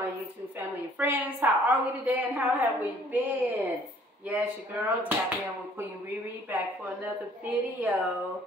my YouTube family and friends. How are we today and how have we been? Yes, your girl, Tap In with Queen Ree Ree back for another video.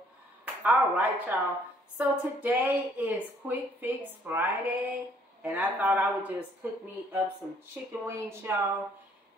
All right, y'all. So today is Quick Fix Friday, and I thought I would just cook me up some chicken wings, y'all,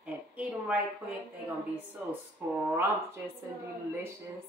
and eat them right quick. They're going to be so scrumptious and delicious.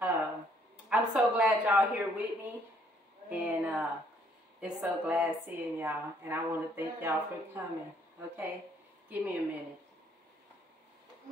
Um, I'm so glad y'all here with me, and uh, it's so glad seeing y'all, and I want to thank y'all for coming. Okay, give me a minute.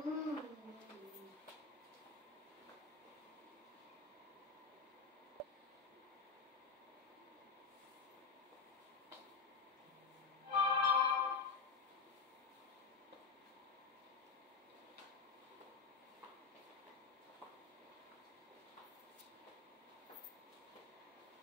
Mm.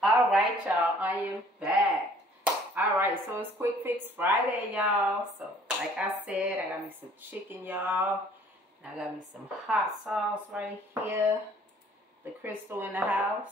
All right, y'all, I am back. All right, so it's Quick Fix Friday, y'all. So, like I said, I got me some chicken, y'all. I got me some hot sauce right here. The crystal in the house.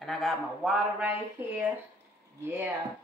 And I got my water right here. Yeah.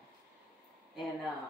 And uh,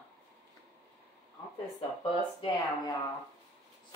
I'm just a bust down, y'all.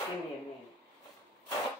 Give me a minute.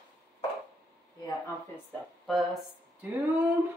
Yeah, I'm just a bust doom.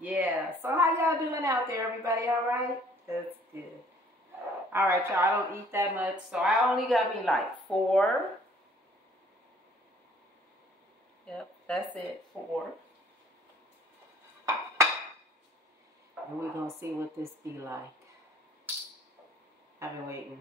Yeah. So how y'all doing out there, everybody? All right? That's good. All right, y'all. I don't eat that much, so I only got me like four. Yep, that's it. Four. And we're gonna see what this be like. I've been waiting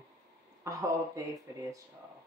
all day for this, y'all.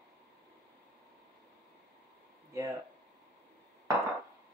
Yep.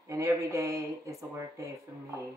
And every day is a work day for me.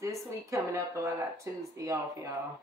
This week coming up, though, I got Tuesday off, y'all.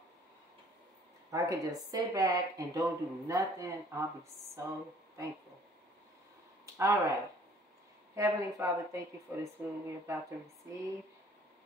I can just sit back and don't do nothing, I'll be so thankful. All right. Heavenly Father, thank you for this food we're about to receive.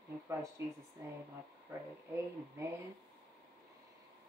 In Christ Jesus' name, I pray. Amen.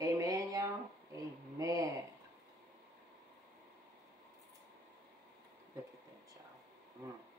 Amen, y'all. Amen. Mm-mm-mm. Y'all mm.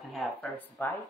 Can have first bite.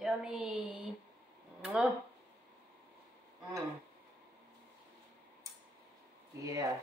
Yummy. Mm. Mm. Yeah.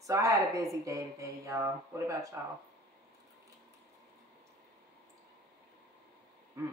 So I had a busy day today, y'all. What about y'all? Mm.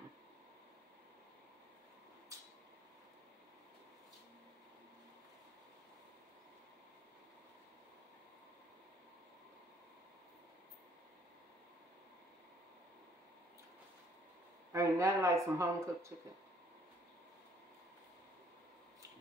Ain't nothing like some home cooked chicken.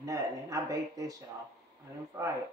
Nothing. And I baked this, y'all. I didn't fry it.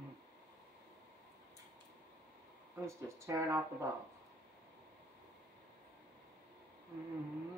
Mm. It's just tearing off the bone. Mm-hmm.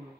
Mm.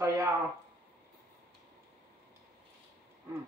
So y'all, mm.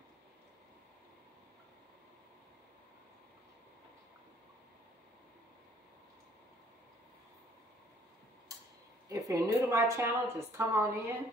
If you're new to my channel, just come on in.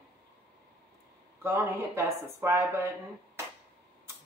Go on and hit that subscribe button.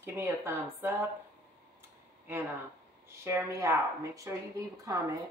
Give me a thumbs up. And uh, share me out. Make sure you leave a comment.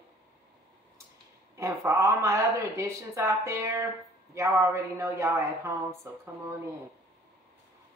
And for all my other additions out there, y'all already know y'all at home, so come on in.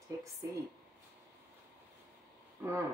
Take a seat. Mm.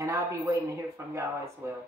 And I'll be waiting to hear from y'all as well.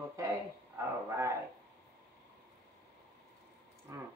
Okay? All right. Mm.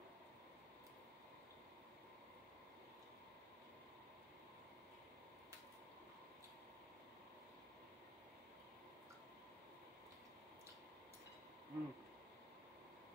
Mm.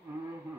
Mm-hmm.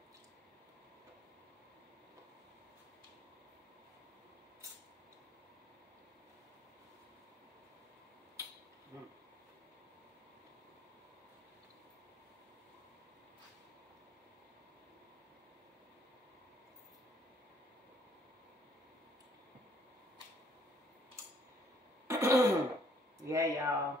yeah, y'all.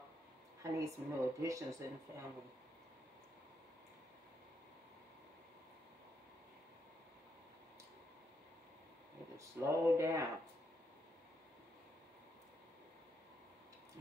I need some new additions in the family. Slow down.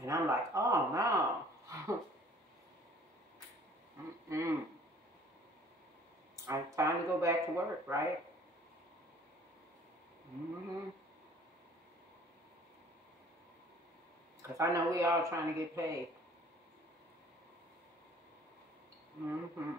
And I'm like, oh no. Mm-mm. I'm time to go back to work, right? Mm-hmm. Because I know we all trying to get paid. Mm-hmm.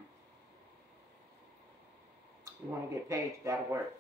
You want to get paid, you got to work.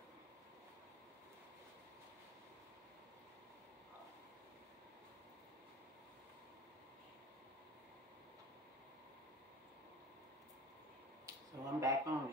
So I'm back on it.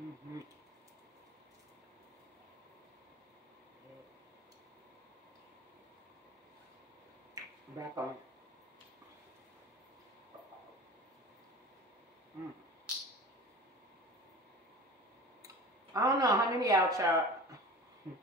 Mm-hmm. Back on. Mm. I don't know how many out y'all,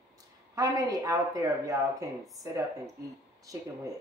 how many out there of y'all can sit up and eat chicken with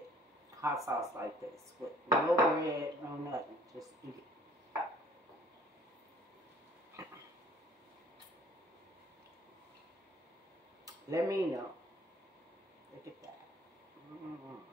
hot sauce like this with no bread, no nothing, just eat it. Let me know. Look at that. Mm -hmm.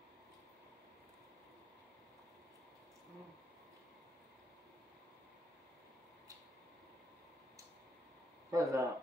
Cause uh,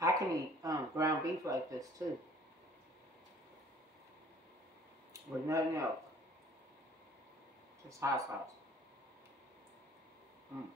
I can eat um, ground beef like this too, with nothing else, just hot sauce. Mm.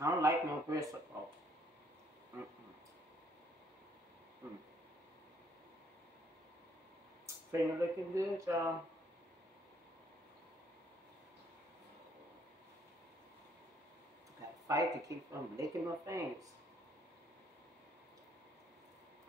I don't like no bristle. Mm -mm. Mm. Finger looking good, y'all. Got to fight to keep from licking my fingers.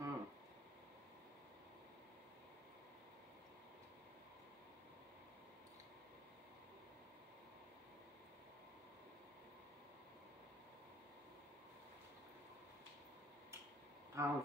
Mm.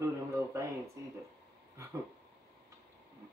Do them little things either. mm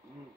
-mm.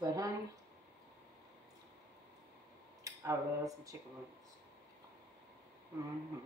But honey, I love some chicken wings. Mm -hmm.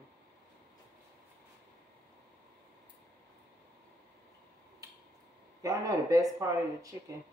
Y'all know the best part of the chicken.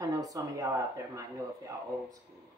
I know some of y'all out there might know if y'all old school.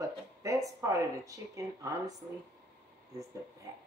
But the best part of the chicken, honestly, is the back.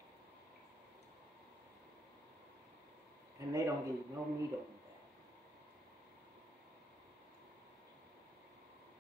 And they don't you no meat on back.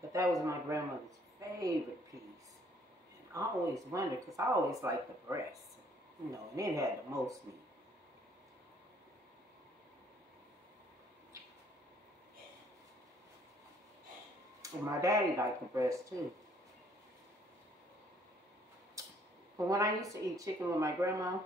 But that was my grandmother's favorite piece. And I always wondered, because I always liked the breast. You know, and it had the most meat. And my daddy liked the breast too. But when I used to eat chicken with my grandma,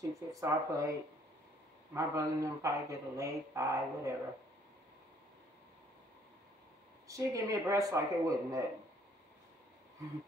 she fixed our plate. My brother and them probably get a leg, thigh, whatever. She'd give me a breast like it wasn't nothing.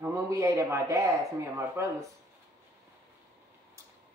and when we ate at my dad's, me and my brothers,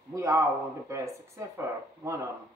we all wanted the breast except for one of them.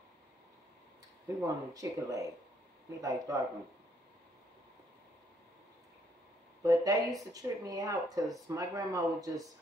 He wanted a chicken leg. He liked dark meat. But that used to trip me out because my grandma would just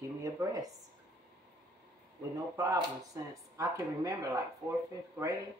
give me a breast with no problem since I can remember like fourth, fifth grade.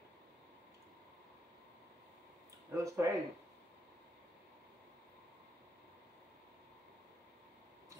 It was crazy.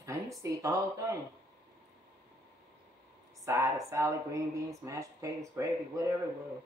I used to eat the whole thing. Side of salad, green beans, mashed potatoes, gravy, whatever it was.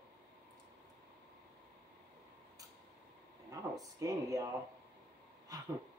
And I was skinny, y'all.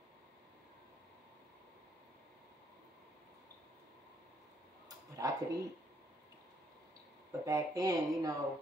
I could eat. But back then, you know,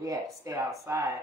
we had to stay outside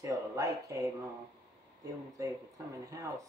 till the light came on. Then we was able to come in the house.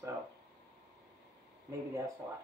So maybe that's why.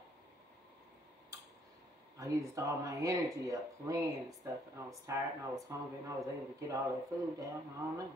I used all my energy up playing and stuff, and I was tired and I was hungry and I was able to get all that food down. I don't know.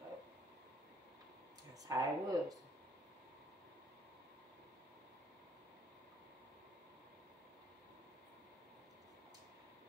But that's how it was.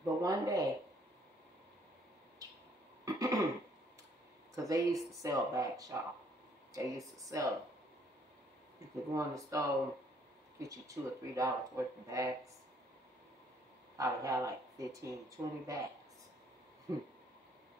But one day, because they used to sell bags, y'all. They used to sell them. You could go in the store, get you two or three dollars worth of bags. Probably had like 15, 20 bags.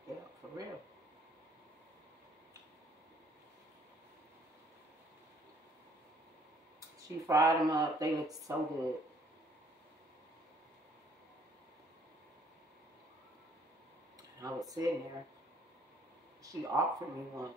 yeah, for real. She fried them up. They looked so good. I was sitting there. She offered me one.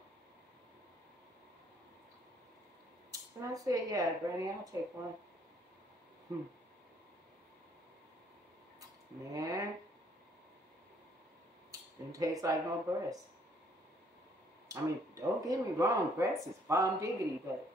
And I said, yeah, Granny, I'll take one. Hmm. Man, didn't taste like no breast. I mean, don't get me wrong, breast is bomb diggity, but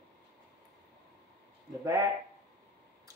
the back,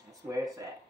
that's where it's at.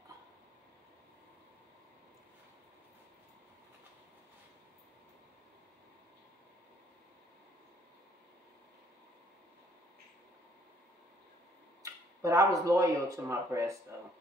But I was loyal to my breast, though.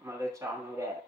I'm gonna let y'all know that.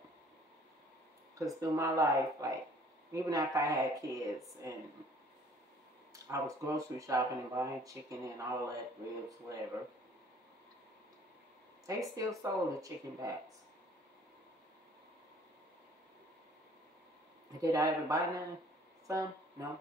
Because through my life, like, even after I had kids and I was grocery shopping and buying chicken and all that, ribs, whatever, they still sold the chicken backs. Did I ever buy none? Some? No.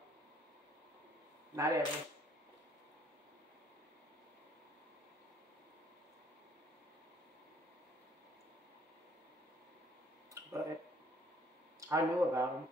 Not ever. But I knew about them.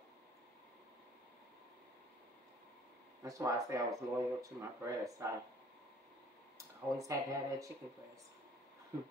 That's why I say I was loyal to my breast. I, I always had to have that chicken breast.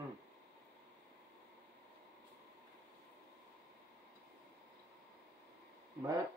mm. But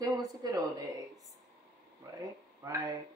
there was the good old days, right? Right.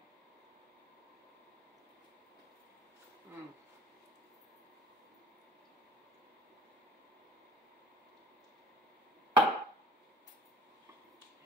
Mm.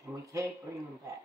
And we can't bring them back.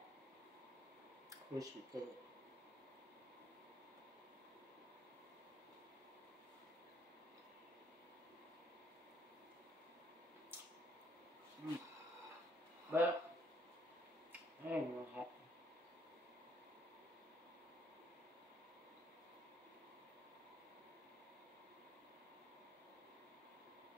Wish we could. Mm. But, I ain't gonna happen.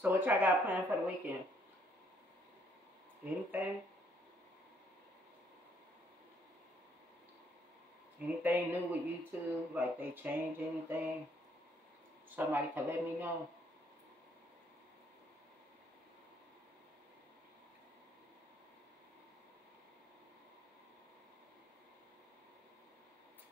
So what y'all got planned for the weekend? Anything? Anything new with YouTube? Like they change anything? Somebody can let me know.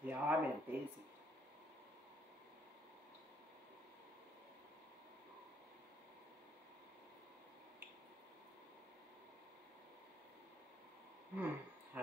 Yeah, I've been busy.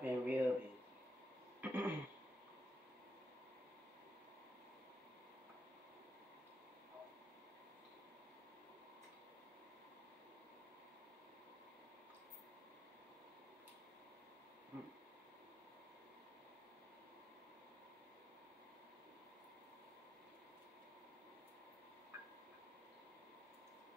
I've been real busy.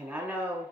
And I know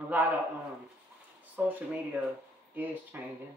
a lot of um, social media is changing.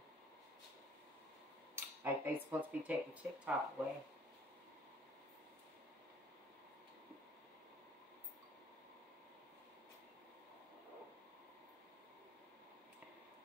Like they're supposed to be taking TikTok away.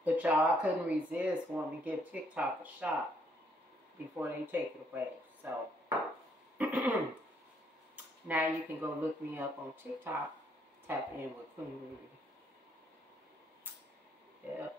But y'all, couldn't resist wanting to give TikTok a shot before they take it away. So now you can go look me up on TikTok. Tap in with Queen Ree Ree. Yep.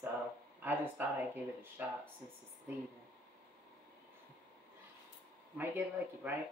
So I just thought I'd give it a shot since it's leaving. Might get lucky, right?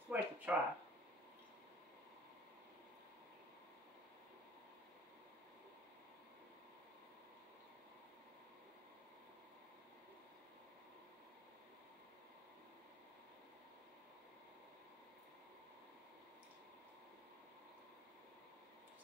It's worth a try.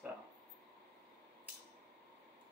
So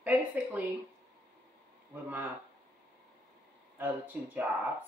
basically with my other two jobs,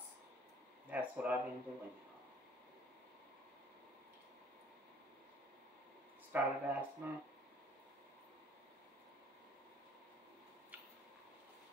that's what I've been doing now. Started last month.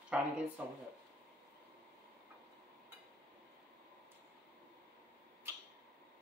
Trying to get some up.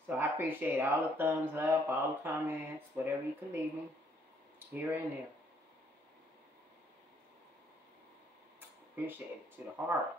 So I appreciate all the thumbs up, all the comments, whatever you can leave me, here and there. Appreciate it to the heart.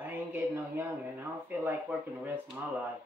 I ain't getting no younger and I don't feel like working the rest of my life.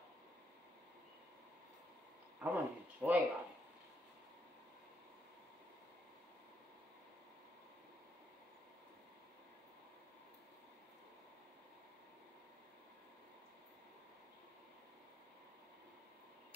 I want to enjoy life.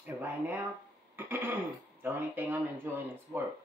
And right now, the only thing I'm enjoying is work.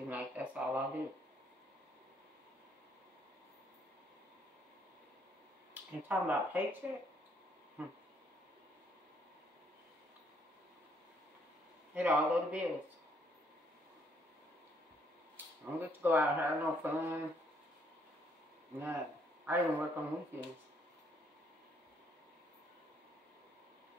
Seems like that's all I do. And talking about paycheck, hmm. it all go to bills. I don't get to go out and have no fun. Nah, I even work on weekends.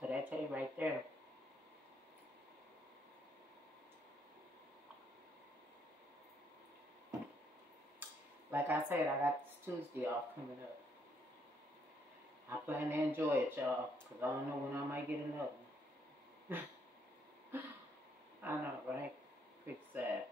So that's you right there. Like I said, I got this Tuesday off coming up. I plan to enjoy it, y'all, because I don't know when I might get another one. I know, right? Pretty sad.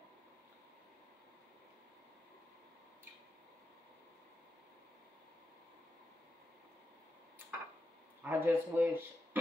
I just wish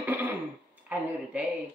I knew today.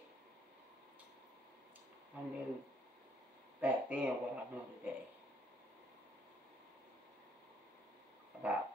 I knew back then what I know today. about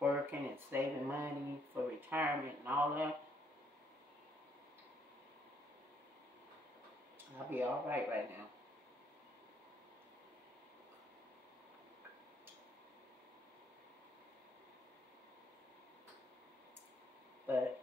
working and saving money for retirement and all that, I'll be all right right now. But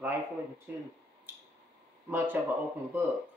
life wasn't too much of an open book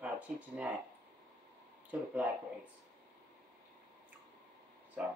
about teaching that to the black race. So.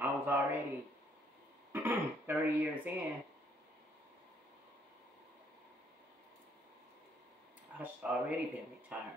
I was already 30 years in. I should already been retired.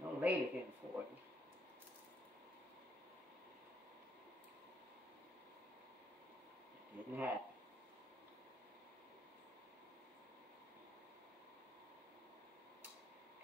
No later than 40. It didn't happen.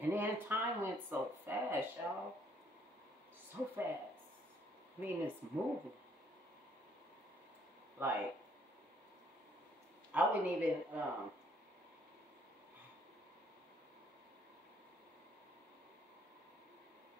And then time went so fast, y'all. So fast. I mean, it's moving. Like, I wouldn't even, um,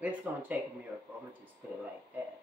it's going to take a miracle. I'm going to just put it like that.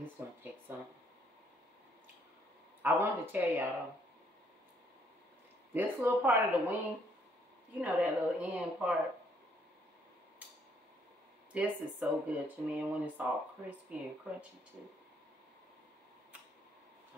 It's going to take something. I wanted to tell y'all this little part of the wing, you know that little end part. This is so good to me, and when it's all crispy and crunchy too.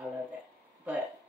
I love that. But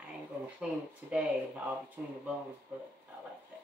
I ain't gonna clean it today, all between the bones, but I like that.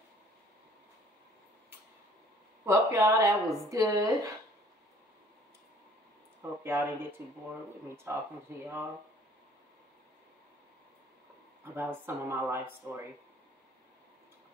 Well, y'all, that was good. Hope y'all didn't get too bored with me talking to y'all about some of my life story.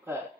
But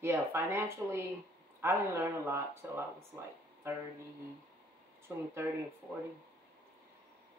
yeah, financially, I didn't learn a lot till I was like 30, between 30 and 40.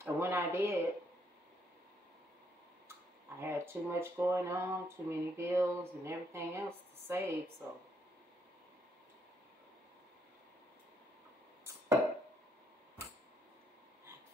And when I did, I had too much going on, too many bills and everything else to save, so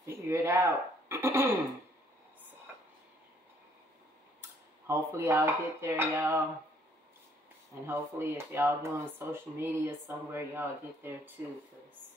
figure it out. hopefully I'll get there, y'all. And hopefully if y'all doing social media somewhere, y'all get there too. Because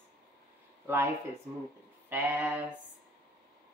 life is moving fast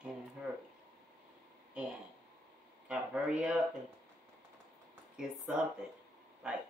and in a hurry. And gotta hurry up and get something. Like,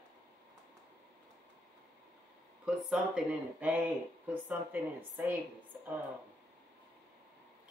put something in the bank. Put something in savings. Um,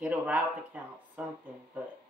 get a Roth account, something, but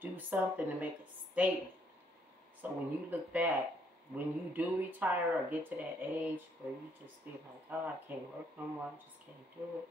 do something to make a statement. So when you look back, when you do retire or get to that age where you just be like, oh, I can't work no more, I just can't do it,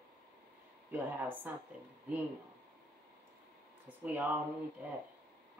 you'll have something on. Because we all need that.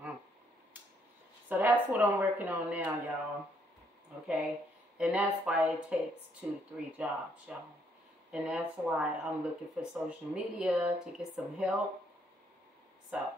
Mm. So that's what I'm working on now, y'all. Okay? And that's why it takes two three jobs, y'all. And that's why I'm looking for social media to get some help. So,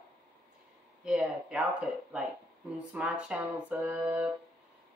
yeah, y'all could, like, boost my channels up,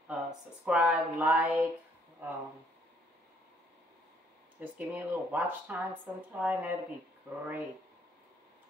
uh, subscribe, like, um, just give me a little watch time sometime. That'd be great.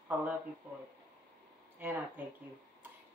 I love you for it. And I thank you.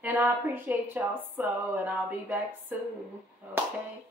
And I appreciate y'all so, and I'll be back soon. Okay?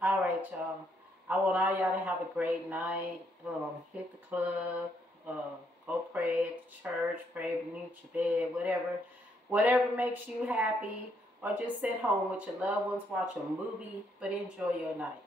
All right, y'all. I want all y'all to have a great night. Um, hit the club. Uh, go pray at the church. Pray beneath your bed. Whatever. Whatever makes you happy. Or just sit home with your loved ones. Watch a movie. But enjoy your night.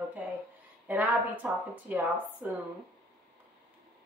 Okay? And I'll be talking to y'all soon.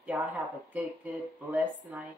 Y'all have a good, good, blessed night.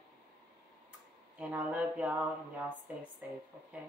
And I love y'all. And y'all stay safe. Okay?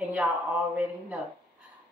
And y'all already know.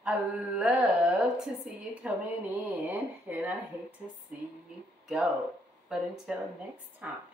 I love to see you coming in, and I hate to see you go. But until next time,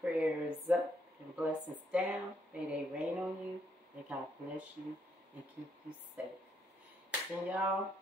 prayers up and blessings down. May they rain on you. May God bless you and keep you safe. And y'all,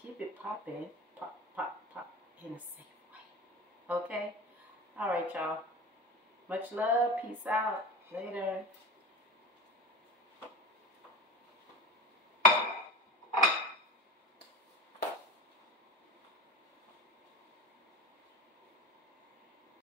keep it popping, pop, pop, pop, in a safe way. Okay? All right, y'all. Much love. Peace out. Later.